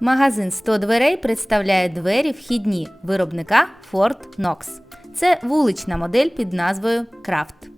Магазин 100 дверей представляє двері вхідні виробника Fort Knox. Це вулична модель під назвою Craft.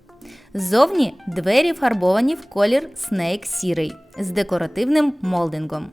Ззовні двері фарбовані в колір Snake сірий з декоративним молдингом.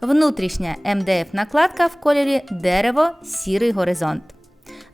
Внутрішня МДФ накладка в кольорі дерево сірий горизонт.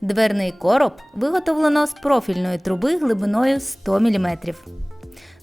Дверний короб виготовлено з профільної труби глибиною 100 мм.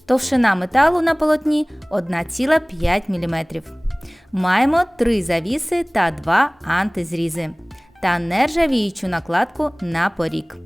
Товщина металу на полотні 1,5 мм. Маємо три завіси та два антизрізи та нержавіючу накладку на порік.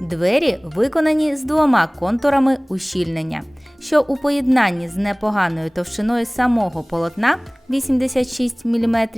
Двері виконані з двома контурами ущільнення, що у поєднанні з непоганою товщиною самого полотна 86 мм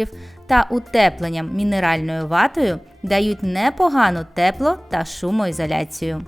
та утепленням мінеральною ватою дають непогану тепло та шумоізоляцію.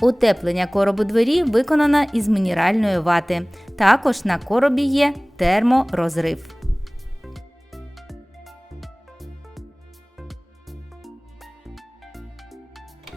Утеплення коробу двері виконано із мінеральної вати. Також на коробі є терморозрив.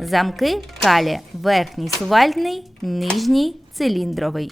Замки калі верхній сувальний, нижній циліндровий.